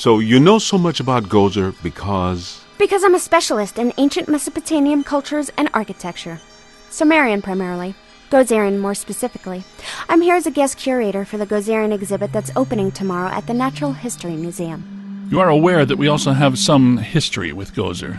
So you know so much about Gozer because... Because I'm a specialist in ancient Mesopotamian cultures and architecture. Sumerian primarily. Gozerian more specifically. I'm here as a guest curator for the Gozerian exhibit that's opening tomorrow at the Natural History Museum. You are aware that we also have some history with Gozer.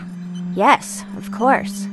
Yes, of course.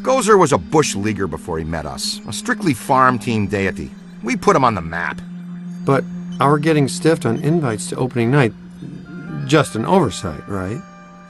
Gozer was a bush leaguer before he met us, a strictly farm team deity. We put him on the map. But our getting stiffed on invites to opening night, just an oversight, right?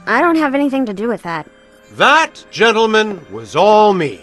I don't have anything to do with that. That, gentlemen, was all me.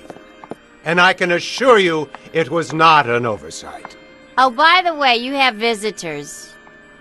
And I can assure you it was not an oversight. Oh, by the way, you have visitors.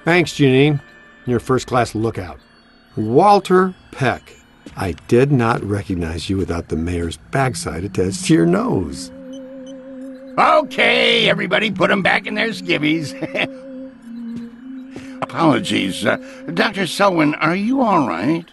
Thanks, Janine. You're first class lookout. Walter Peck. I did not recognize you without the mayor's backside attached to your nose. Okay, everybody put them back in their skivvies. Apologies. Uh, Dr. Selwyn, are you all right?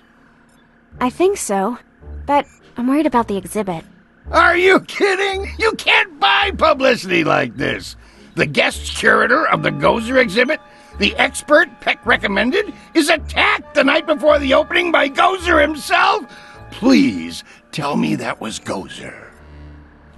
I think so. But I'm worried about the exhibit. Are you kidding? You can't buy publicity like this. The guest curator of the Gozer exhibit, the expert Peck recommended, is attacked the night before the opening by Gozer himself? Please tell me that was Gozer.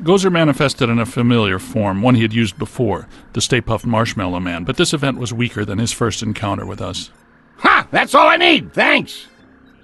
Gozer manifested in a familiar form, one he had used before, the Stay Puft Marshmallow Man, but this event was weaker than his first encounter with us. Ha! That's all I need, thanks!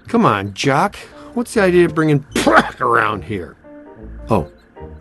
Come on, Jock. What's the idea of bringing Peck around here? Oh,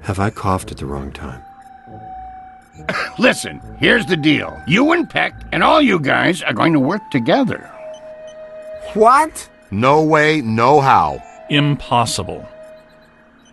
have I coughed at the wrong time? Listen, here's the deal. You and Peck and all you guys are going to work together. What? No way, no how. Impossible.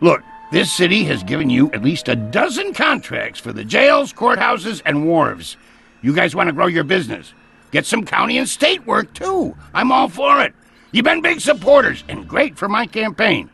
Look, this city has given you at least a dozen contracts for the jails, courthouses, and wharves. You guys want to grow your business. Get some county and state work, too. I'm all for it. You've been big supporters and great for my campaign.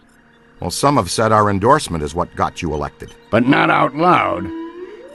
Well, some have said our endorsement is what got you elected. But not out loud.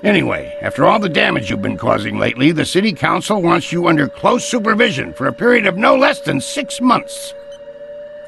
Anyway, after all the damage you've been causing lately, the City Council wants you under close supervision for a period of no less than six months.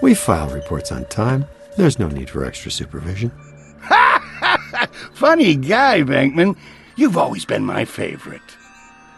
We file reports on time. There's no need for extra supervision. Funny guy, Venkman. You've always been my favorite.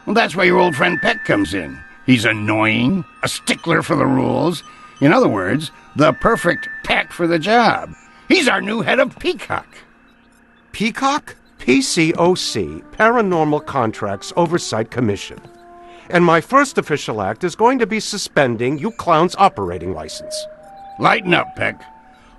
Well, that's where your old friend Peck comes in. He's annoying, a stickler for the rules. In other words, the perfect Peck for the job. He's our new head of Peacock. Peacock? PCOC, Paranormal Contracts Oversight Commission. And my first official act is going to be suspending you clowns' operating license. Lighten up, Peck.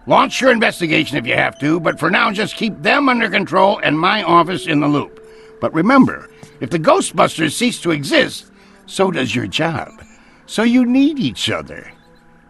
Launch your investigation if you have to, but for now just keep them under control and my office in the loop. But remember, if the Ghostbusters cease to exist, so does your job. So you need each other.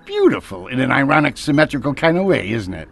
Beautiful in an ironic, symmetrical kind of way, isn't it?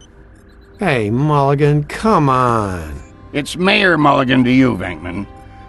Hey, Mulligan, come on. It's Mayor Mulligan to you, Venkman.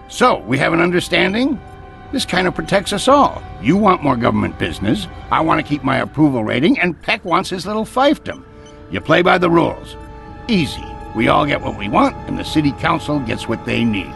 So, we have an understanding? This kind of protects us all. You want more government business, I want to keep my approval rating, and Peck wants his little fiefdom. You play by the rules. Easy. We all get what we want, and the city council gets what they need.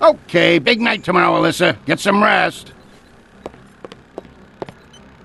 Okay, big night tomorrow, Ilyssa. Get some rest.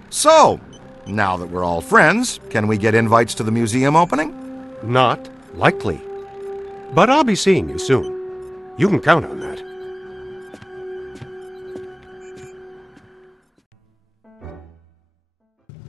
So, now that we're all friends, can we get invites to the museum opening? Not likely. But I'll be seeing you soon. You can count on that.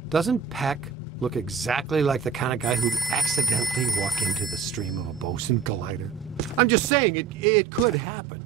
Doesn't Peck look exactly like the kind of guy who'd accidentally walk into the stream of a bosun glider? I'm just saying, it, it could happen.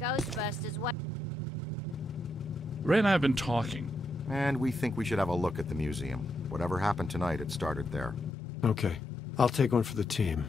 Ghostbusters, what? Ray and I have been talking. And we think we should have a look at the museum. Whatever happened tonight, it started there. Okay, I'll take one for the team.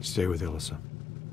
Stay with Ilsa.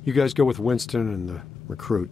You guys go with Winston and the recruit.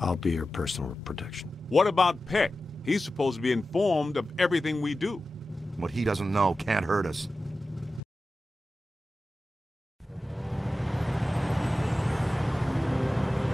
I'll be your personal protection. What about Peck? He's supposed to be informed of everything we do. What he doesn't know can't hurt us.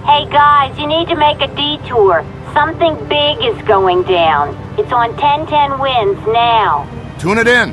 Hey guys, you need to make a detour. Something big is going down. It's on 1010 WINS now. Tune it in.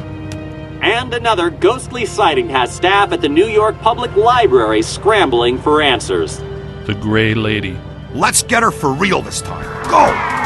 And another ghostly sighting has staff at the New York Public Library scrambling for answers. The Gray Lady. Let's get her for real this time. Go!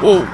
Whoa,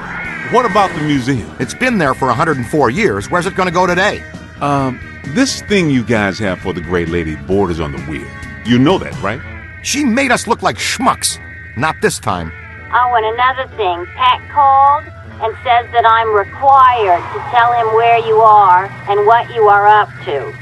what about the museum? It's been there for 104 years. Where's it going to go today? Um, this thing you guys have for the Gray Lady borders on the weird. You know that, right? She made us look like schmucks. Not this time. Oh, and another thing, Pat called and says that I'm required to tell him where you are and what you are up to.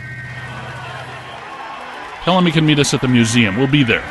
Tell him he can meet us at the museum. We'll be there.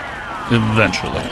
Eventually.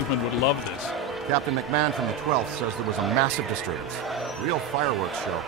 Venkman would love this. Captain McMahon from the 12th says there was a massive disturbance. Real fireworks show.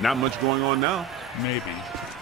Not much going on now. Maybe.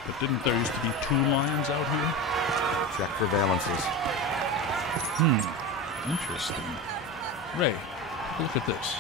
But didn't there used to be two lions out here? Check for valences. Hmm. Interesting. Ray, look at this.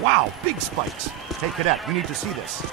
Wow, big spikes. Hey, Cadet, you need to see this.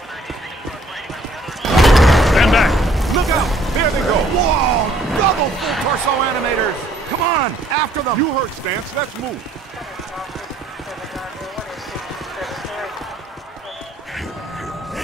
Stand back! Look out! There they go! Whoa! Double full torso animators! Come on, after them! You heard Stantz. Let's move.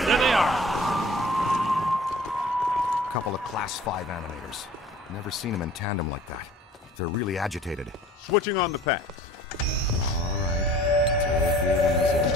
There they are! Couple of Class 5 animators. Never seen them in tandem like that. They're really agitated. Switching on the packs. All right. Take.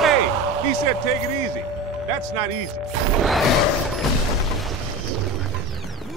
Hey! He said take it easy. That's not easy.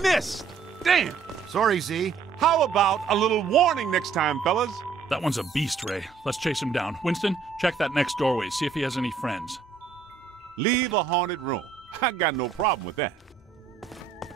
Missed! Damn! Sorry, Z. How about a little warning next time, fellas? That one's a beast, Ray. Let's chase him down. Winston, check that next doorway. See if he has any friends. Leave a haunted room. I got no problem with that.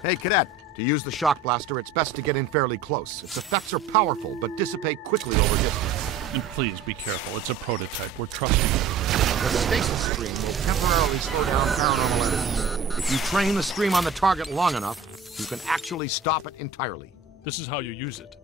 Hey, Cadet. To use the shock blaster, it's best to get in fairly close. Its effects are powerful, but dissipate quickly over distance. And please be careful. It's a prototype. We're trusting you. The stasis stream will temporarily slow down paranormal energy. If you train the stream on the target long enough, you can actually stop it entirely. This is how you use it.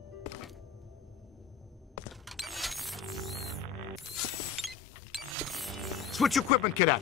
Switch equipment, Cadet.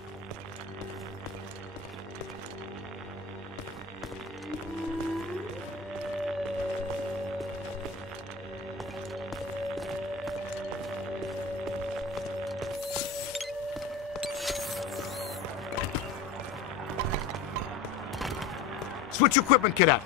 Switch equipment, Cadet.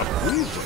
A freezer.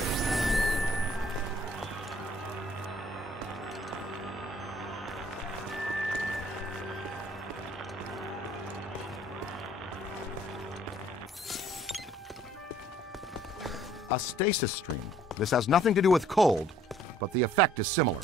A stasis stream. This has nothing to do with cold, but the effect is similar.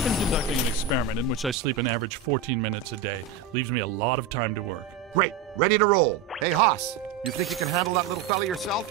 I've been conducting an experiment in which I sleep an average 14 minutes a day. Leaves me a lot of time to work. Great, ready to roll. Hey, Haas, you think you can handle that little fella yourself?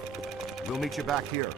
We'll meet you back here.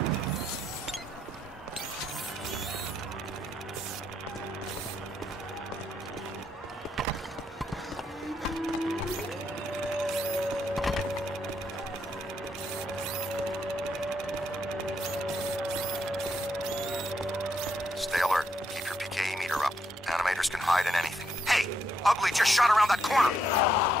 Can hide in anything. Hey, Ugly just shot around that corner.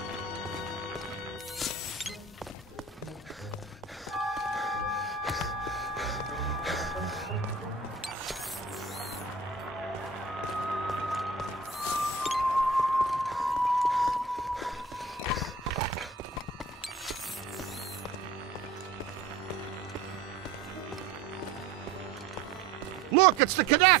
It's the cadet!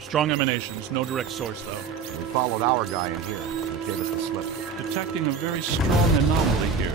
Strong emanations, no direct source though. We followed our guy in here. He gave us the slip. Detecting a very strong anomaly here.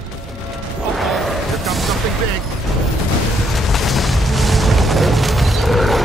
Oh, Here comes something big.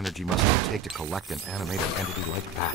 Energy must it take to collect and animate an animated entity like that?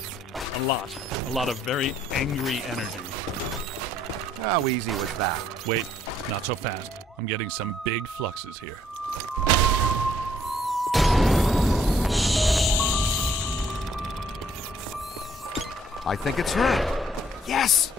A lot. A lot of very angry energy. How easy was that? Wait, not so fast. I'm getting some big fluxes here. I think it's her. Yes!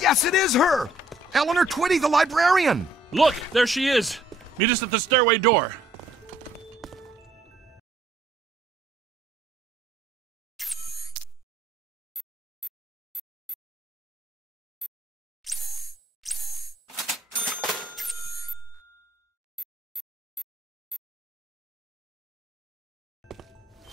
Yes, it is her! Eleanor Twitty, the librarian! Look, there she is. Meet us at the stairway door.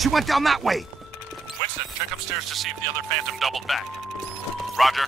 She went down that way! Winston, check upstairs to see if the other phantom doubled back. Roger.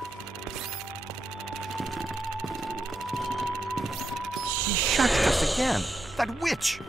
She shushed us again. That witch!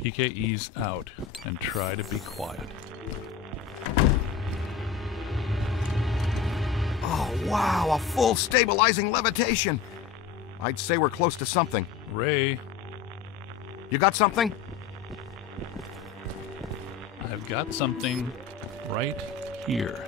PKE's out and try to be quiet. Oh, wow, a full stabilizing levitation. I'd say we're close to something. Ray, You got something? I've got something right here.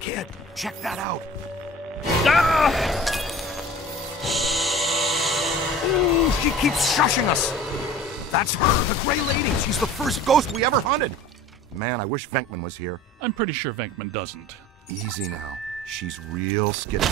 Kid, check that out. Ah! Ooh, she keeps shushing us. That's her, the Gray Lady. She's the first ghost we ever hunted. Man, I wish Venkman was here. I'm pretty sure Venkman doesn't. Easy now. She's real skittish.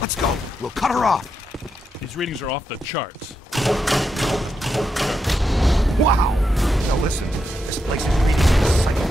Let's go. We'll cut her off. These readings are off the charts. Wow. Now listen, this place is reading a cycle.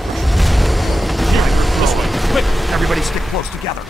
This way, quick! Everybody stick close together.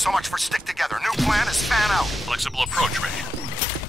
So much for stick together. New plan is fan out. Flexible approach, Ray.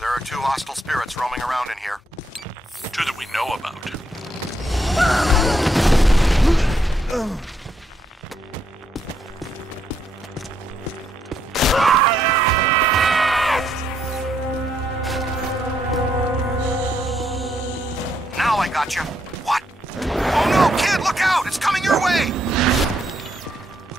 There are two hostile spirits roaming around in here. Two that we know about.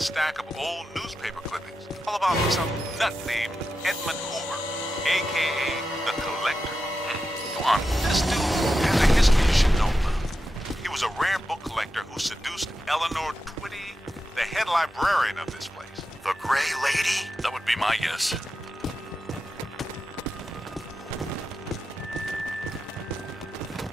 Stack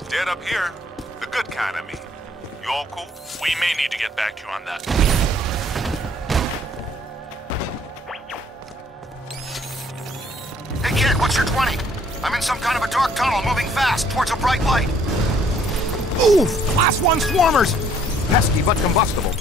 it's dead up here. The good kind, I mean. You all cool? We may need to get back to you on that. Hey kid, what's your 20? I'm in some kind of a dark tunnel moving fast towards a bright light. Oof! Class 1 swarmers! Pesky but combustible.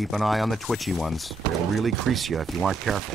Keep an eye on the twitchy ones. They'll really crease you if you aren't careful.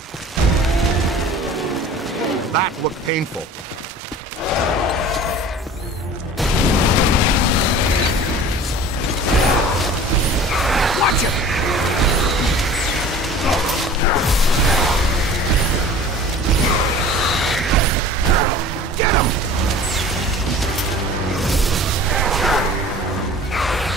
That looked painful.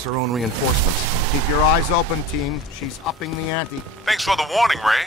Makes her own reinforcements. Keep your eyes open, team. She's upping the ante. Thanks for the warning, Ray.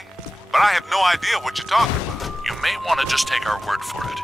But I have no idea what you're talking about. You may want to just take our word for it.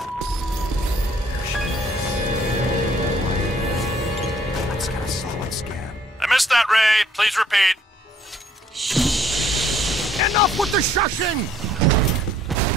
Let's get a solid scan. I missed that, Ray. Please repeat. Enough with the shushing!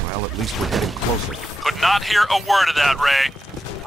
Well, at least we're getting closer. Could not hear a word of that, Ray.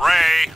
Ray.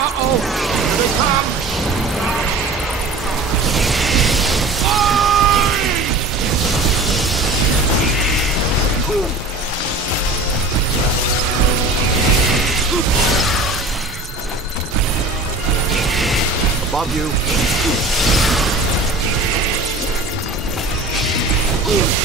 Uh-oh! They come! Above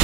you.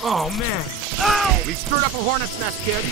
Oh, man. We stirred up a hornet's nest, kid.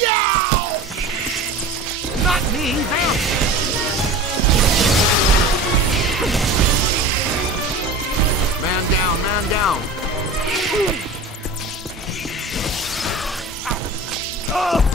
Yow! Not me, them. Man down, man down. Help!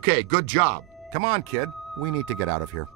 Okay, good job. Come on, kid. We need to get out of here.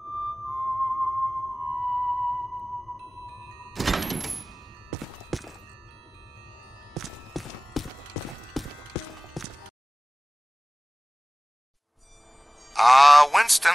Uh, Winston,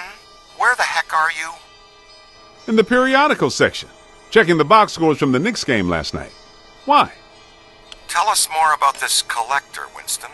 where the heck are you? In the periodical section, checking the box scores from the Knicks game last night. Why? Tell us more about this collector, Winston.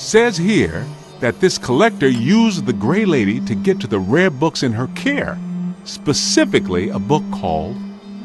Says here that this collector used the Gray Lady to get to the rare books in her care, specifically a book called,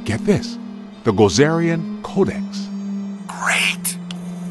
get this, the Gozerian Codex. Great.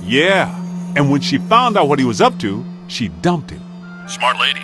Yeah, and when she found out what he was up to, she dumped him. Smart lady.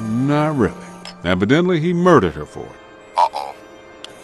Not really. Evidently, he murdered her for it. Uh-oh.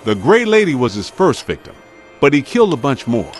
The Gray Lady was his first victim, but he killed a bunch more.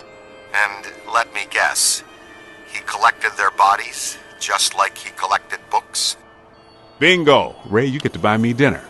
And let me guess, collected their bodies just like he collected books? Bingo! Ray, you get to buy me dinner.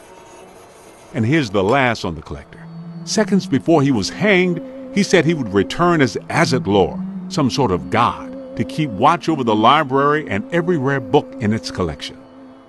And here's the last on the collector. Seconds before he was hanged, he said he would return as Azetlor, some sort of god, to keep watch over the library and every rare book in its collection.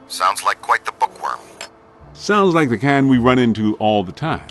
Sounds like quite the bookworm. Sounds like the kind we run into all the time.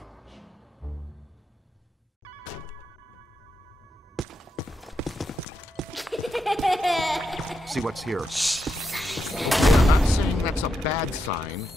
see what's here. I'm not saying that's a bad sign,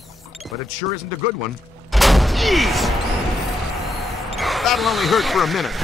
but it sure isn't a good one. Jeez! That'll only hurt for a minute.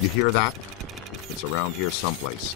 You hear that? It's around here someplace.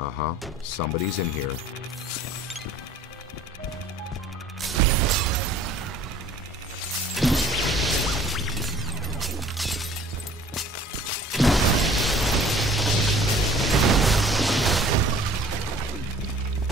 Uh-huh. Somebody's in here.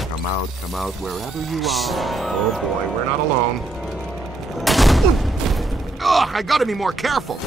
Come out, come out, wherever you are. Oh boy, we're not alone. I gotta be more careful.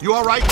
You all right?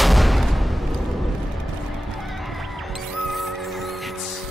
It's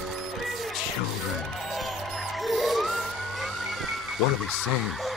children. What are they saying?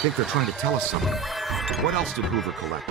Think they're trying to tell us something. What else did Hoover collect?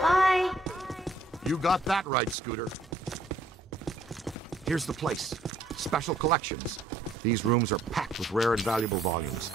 Bye. You got that right, Scooter. Here's the place. Special collections. These rooms are packed with rare and valuable volumes.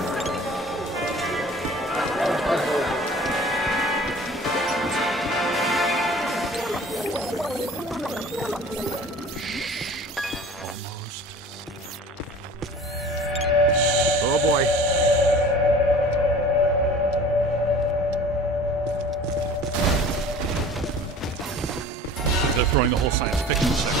The whole science fiction section.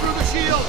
Through the shield!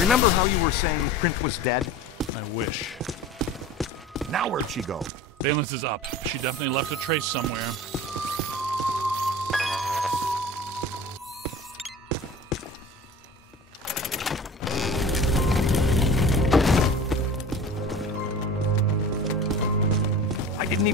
Remember how you were saying Print was dead? I wish. Now where'd she go? Valence is up. She definitely left a trace somewhere.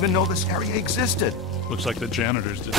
Even know this area existed. Looks like the janitors did.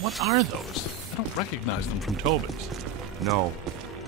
What are those? I don't recognize them from Tobin's. No.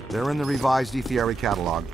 They're in the revised Ethieri catalog.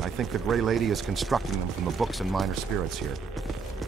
I think the Grey Lady is constructing them from the books and minor spirits here.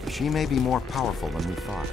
She may be more powerful than we thought.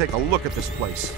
Take a look at this place.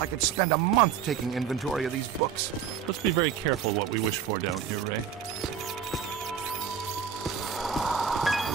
I could spend a month taking inventory of these books. Let's be very careful what we wish for down here, Ray.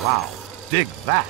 Wow, dig that.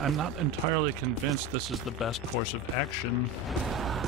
I'm not entirely convinced this is the best course of action.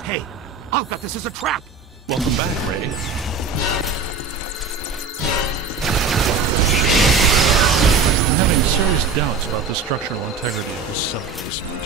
Hey, I'll bet this is a trap. Welcome back, Ray. I'm having serious doubts about the structural integrity of this sub-basement.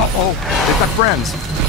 Uh-oh, they've got friends.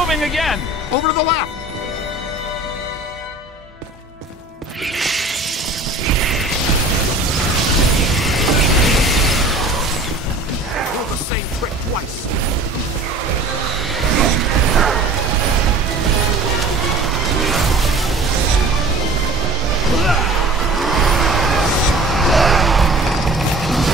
Moving again! Over to the left.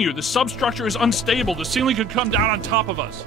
Telling you, the substructure is unstable. The ceiling could come down on top of us.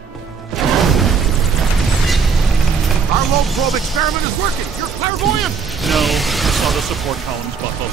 Our low probe experiment is working. You're clairvoyant. No, I saw the support columns buckle.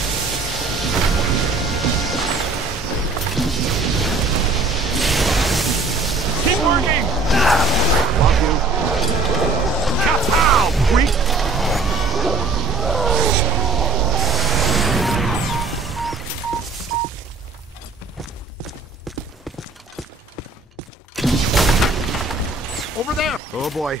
There! Boy.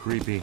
Creepy.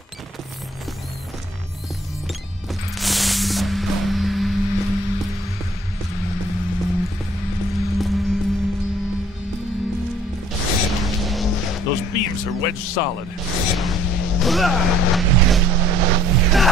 Those beams are wedged solid.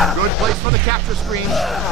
Ah. Good place for the capture screen. Ah.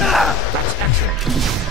Ah. That's excellent.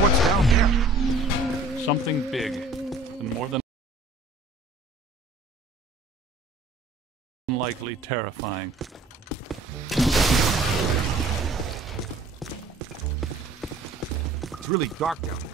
Wonder what's down there. Something big, and more than likely terrifying. It's really dark down there.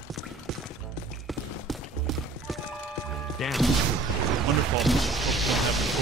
Damn. Wonderful. Hope we don't have to.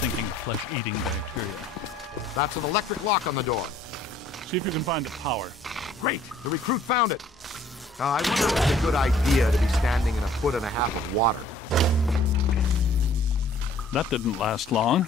Thinking flesh-eating bacteria. That's an electric lock on the door. See if you can find the power. Great. The recruit found it. Uh, I wonder if it's a good idea to be standing in a foot and a half of water. That didn't last long.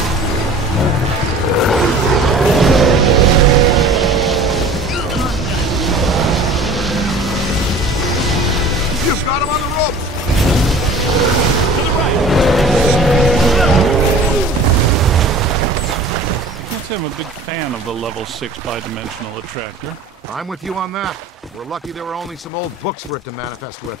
Of the level 6 bidimensional attractor. I'm with you on that. We're lucky there were only some old books for it to manifest with.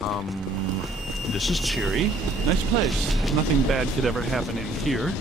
Um, This is cheery. Nice place. Nothing bad could ever happen in here.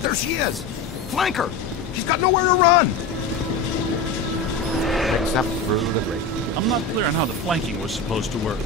there she is! Flank her! She's got nowhere to run! Except through the grate. I'm not clear on how the flanking was supposed to work.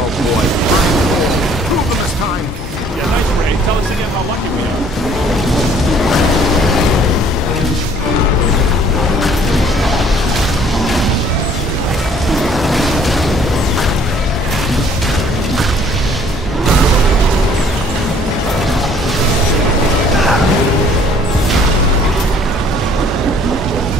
Oh boy. Tell how lucky we are.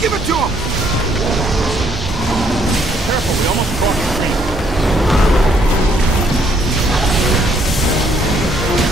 Give it to him! Careful, we almost crossed the stream.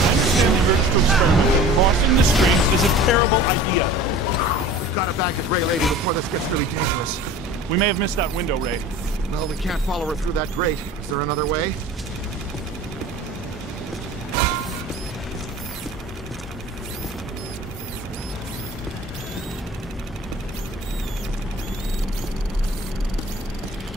I understand the urge to experiment, but crossing the stream is a terrible idea. We've got to bag the Grey Lady before this gets really dangerous. We may have missed that window, Ray. Well, we can't follow her through that grate. Is there another way?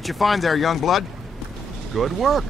What you find there, young blood? Good work.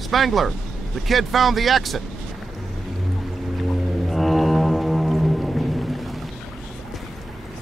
Spengler, the kid found the exit.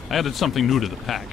I added something new to the pack.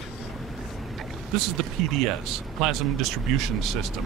This is the PDS, Plasm Distribution System.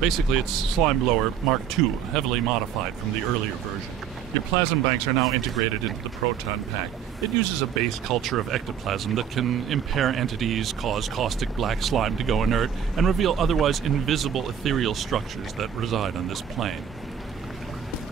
Basically, it's Slime Blower Mark II, heavily modified from the earlier version. Your plasm banks are now integrated into the proton pack. It uses a base culture of ectoplasm that can impair entities, cause caustic black slime to go inert, and reveal otherwise invisible ethereal structures that reside on this plane.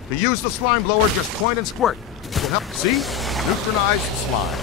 To use the slime blower, just point and squirt. It will help, see? Neutralize slime.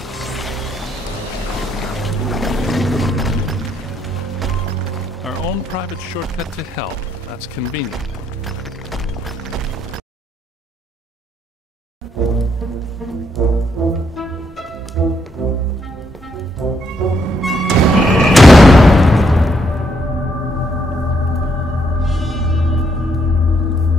Our own private shortcut to hell. That's convenient.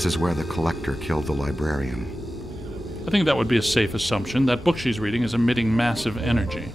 This is where the collector killed the librarian. I think that would be a safe assumption. That book she's reading is emitting massive energy.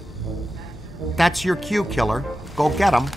That's your cue, killer. Go get him.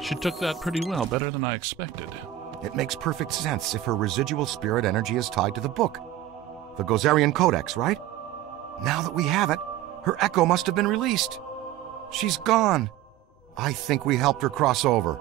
She took that pretty well, better than I expected. It makes perfect sense if her residual spirit energy is tied to the book. The Gozerian Codex, right? Now that we have it, her echo must have been released. She's gone. I think we helped her cross over.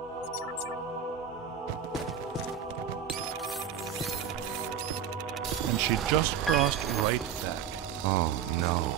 And she just crossed right back. Oh, no.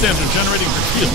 Are generating her field.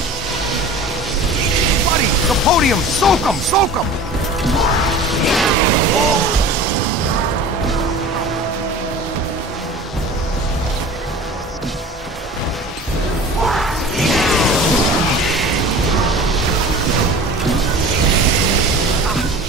Buddy, the podium! Soak 'em! Soak 'em!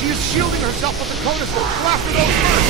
She is shielding herself with the Codex. Go after those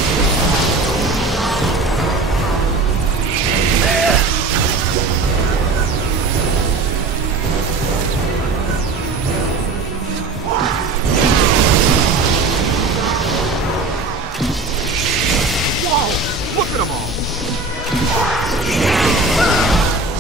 at them all!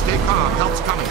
Stay calm. Help's coming.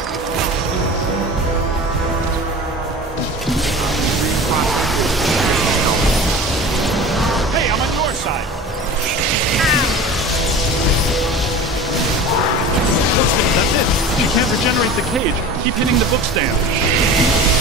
Hey, I'm on your side. Bookstand, that's it. She can't regenerate the cage. Keep hitting the bookstand.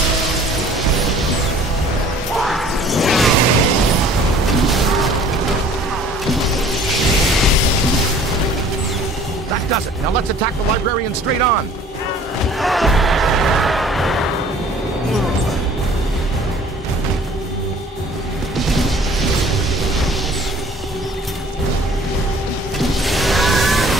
Does it. Now let's attack the librarian straight on.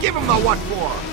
Give him the what for?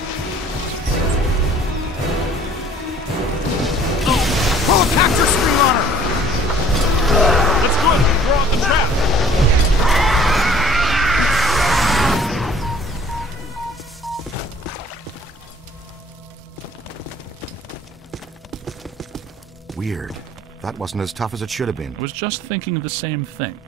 Wasn't as tough as it should have been. I was just thinking of the same thing.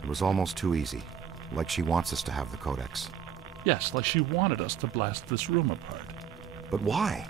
It was almost too easy. Like she wants us to have the Codex. Yes, like she wanted us to blast this room apart. But why?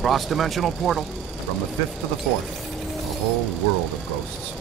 Cross-dimensional portal. From the fifth to the fourth. A whole world of ghosts.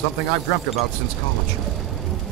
Something I've dreamt about since college.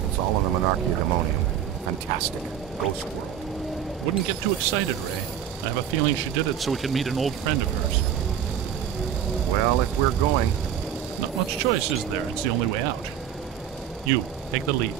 It's all in the Monarchia Demonium. Fantastic. Ghost world. Wouldn't get too excited, Ray. I have a feeling she did it so we could meet an old friend of hers. Well, if we're going. Not much choice, is there? It's the only way out. You, take the lead.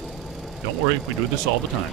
Don't worry, we do this all the time.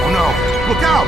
Oh no! Look out!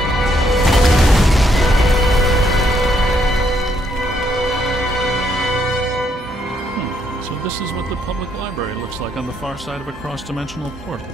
Hmm. So this is what the public library looks like on the far side of a cross-dimensional portal.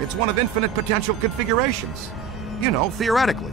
It's one of infinite potential configurations. You know, theoretically.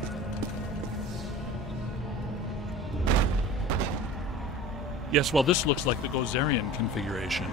Yes, well, this looks like the Gozerian configuration.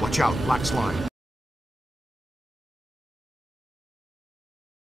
Watch out, black slime.